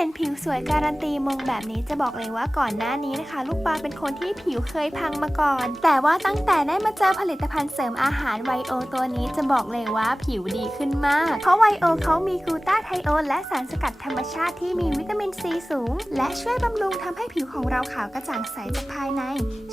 ห็นผิวสวยการันตีมงแบบนี้จะบอกเลยว่าก่อนหน้านี้นะคะ ลูกปลาเป็นคนที่ผิวเคยพังมาก่อน แต่ว่าตั้งแต่ได้มาเจอผลิตภัณฑ์เสริมอาหารไวโอตัวนี้จะบอกเลยว่าผิวดีขึ้นมาก เพราะไวโอเขามีกลูตาไทโอนและสารสกัดธรรมชาติที่มีวิตามินซีสูง และช่วยบำรุงทำให้ผิวของเราขาวกระจ่างใสจากภายใน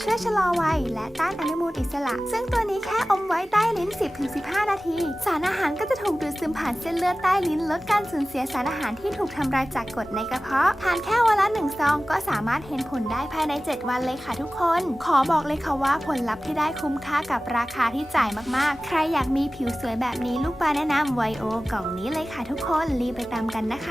ช่วยชะลอวัยและต้านอนุมูลอิสระ ซึ่งตัวนี้แค่อมไว้ใต้ลิ้น 10-15 นาที สารอาหารก็จะถูกดูดซึมผ่านเส้นเลือดใต้ลิ้น ลดการสูญเสียสารอาหารที่ถูกทำลายจากกรดในกระเพาะ ทานแค่วันละ1ซองก็สามารถเห็นผลได้ภายใน 7 วันเลยค่ะทุกคน ขอบอกเลยค่ะว่าผลลัพธ์ที่ได้คุ้มค่ากับราคาที่จ่ายมากๆ ใครอยากมีผิวสวยแบบนี้ลูกปลาแนะนำไวโอกล่องนี้เลยค่ะทุกคนรีบไปตามกันนะค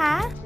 ะ